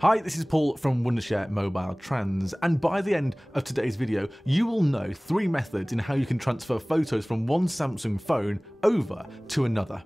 Hi, this is Paul from Wondershare Mobile Trans, and by the end of today's video, you will know three methods in how you can transfer photos from one Samsung phone over to another.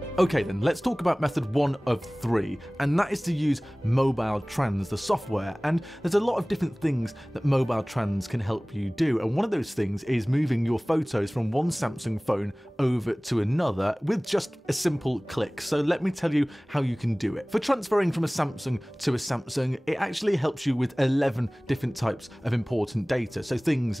Okay then, let's talk about method one of three, and that is to use Mobile Trans, the software, and there's a lot of different things that Mobile Trans can help you do, and one of those things is moving your photos from one Samsung phone over to another with just a simple click. So let me tell you how you can do it. For transferring from a Samsung to a Samsung, it actually helps you with 11 different types of important data, so things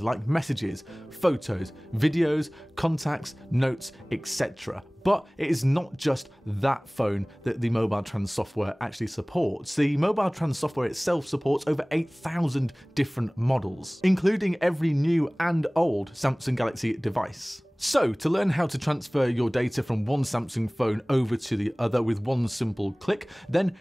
like messages, photos, videos, contacts, notes, etc. But it is not just that phone that the Mobile Trans software actually supports. The Mobile Trans software itself supports over 8,000 different models, including every new and old Samsung Galaxy device. So, to learn how to transfer your data from one Samsung phone over to the other with one simple click, then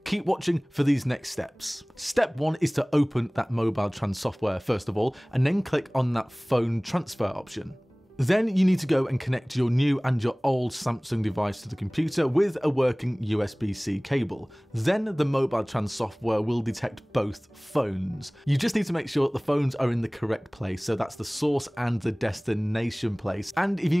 keep watching for these next steps. Step one is to open that Mobile Trans software first of all, and then click on that phone transfer option. Then you need to go and connect your new and your old Samsung device to the computer with a working USB-C cable. Then the Mobile Trans software will detect both phones. You just need to make sure that the phones are in the correct place, so that's the source and the destination place. And if you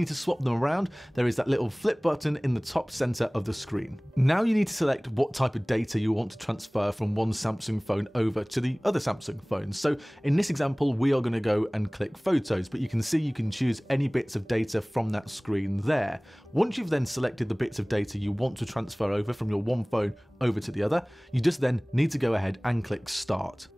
need to swap them around, there is that little flip button in the top center of the screen. Now you need to select what type of data you want to transfer from one Samsung phone over to the other Samsung phone. So in this example, we are going to go and click photos, but you can see you can choose any bits of data from that screen there. Once you've then selected the bits of data you want to transfer over from your one phone over to the other, you just then need to go ahead and click start.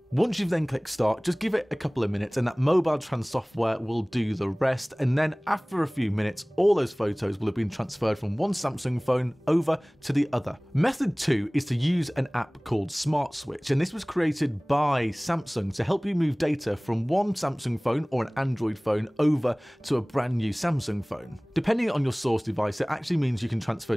Once you've then clicked start, just give it a couple of minutes and that mobile trans software will do the rest. And then after a few minutes, all those photos will have been transferred from one Samsung phone over to the other. Method two is to use an app called Smart Switch. And this was created by Samsung to help you move data from one Samsung phone or an Android phone over to a brand new Samsung phone. Depending on your source device, it actually means you can transfer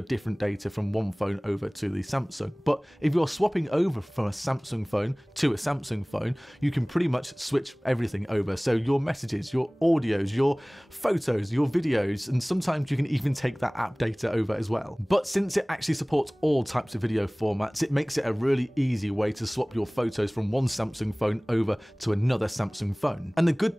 different data from one phone over to the Samsung. But if you're swapping over from a Samsung phone to a Samsung phone, you can pretty much switch everything over. So your messages, your audios, your photos, your videos, and sometimes you can even take that app data over as well. But since it actually supports all types of video formats, it makes it a really easy way to swap your photos from one Samsung phone over to another Samsung phone. And the good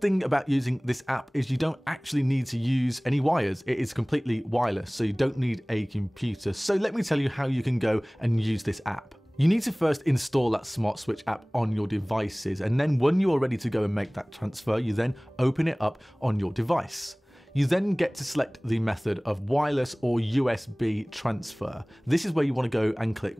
thing about using this app is you don't actually need to use any wires. It is completely wireless, so you don't need a computer. So let me tell you how you can go and use this app. You need to first install that Smart Switch app on your devices, and then when you are ready to go and make that transfer, you then open it up on your device. You then get to select the method of wireless or USB transfer. This is where you want to go and click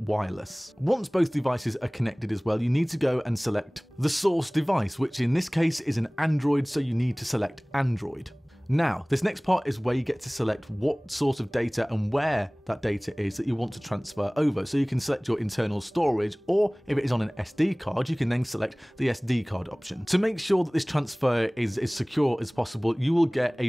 wireless. Once both devices are connected as well, you need to go and select the source device, which in this case is an Android, so you need to select Android. Now, this next part is where you get to select what sort of data and where that data is that you want to transfer over. So you can select your internal storage, or if it is on an SD card, you can then select the SD card option. To make sure that this transfer is as secure as possible, you will get a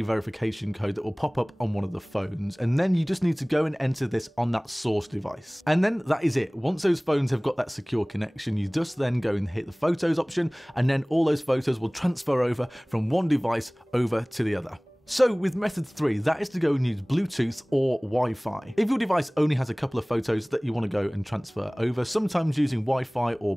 verification code that will pop up on one of the phones, and then you just need to go and enter this on that source device. And then that is it. Once those phones have got that secure connection, you just then go and hit the photos option, and then all those photos will transfer over from one device over to the other. So with method 3, that is to go and use Bluetooth or Wi-Fi. If your device only has a couple of photos that you want to go and transfer over, sometimes using Wi-Fi or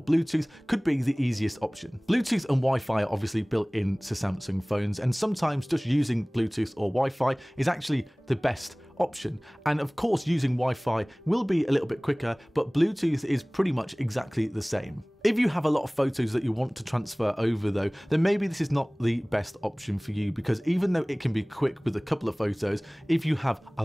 Bluetooth could be the easiest option. Bluetooth and Wi-Fi are obviously built into Samsung phones, and sometimes just using Bluetooth or Wi-Fi is actually the best option. And of course, using Wi-Fi will be a little bit quicker, but Bluetooth is pretty much exactly the same. If you have a lot of photos that you want to transfer over though, then maybe this is not the best option for you because even though it can be quick with a couple of photos, if you have a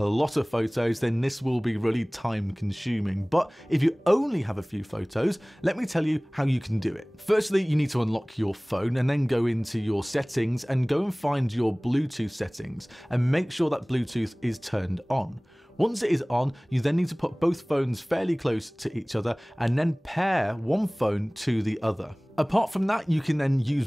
lot of photos, then this will be really time consuming. But if you only have a few photos, let me tell you how you can do it. Firstly, you need to unlock your phone and then go into your settings and go and find your Bluetooth settings and make sure that Bluetooth is turned on. Once it is on, you then need to put both phones fairly close to each other and then pair one phone to the other. Apart from that, you can then use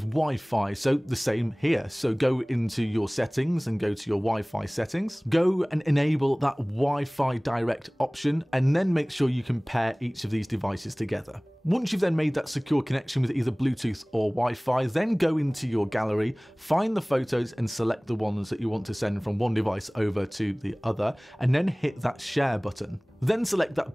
Wi-Fi, so the same here. So go into your settings and go to your Wi-Fi settings. Go and enable that Wi-Fi direct option and then make sure you can pair each of these devices together. Once you've then made that secure connection with either Bluetooth or Wi-Fi, then go into your gallery, find the photos and select the ones that you want to send from one device over to the other, and then hit that share button. Then select that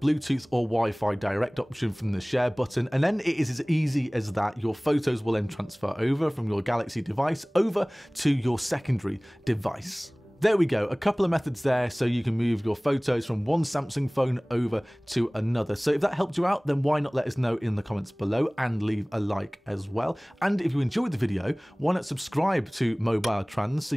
Bluetooth or Wi-Fi direct option from the share button and then it is as easy as that. Your photos will then transfer over from your Galaxy device over to your secondary device. There we go, a couple of methods there so you can move your photos from one Samsung phone over to another. So if that helped you out, then why not let us know in the comments below and leave a like as well. And if you enjoyed the video, why not subscribe to Mobile Trans so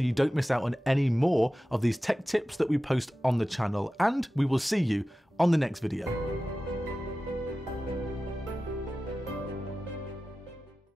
you don't miss out on any more of these tech tips that we post on the channel. And we will see you on the next video.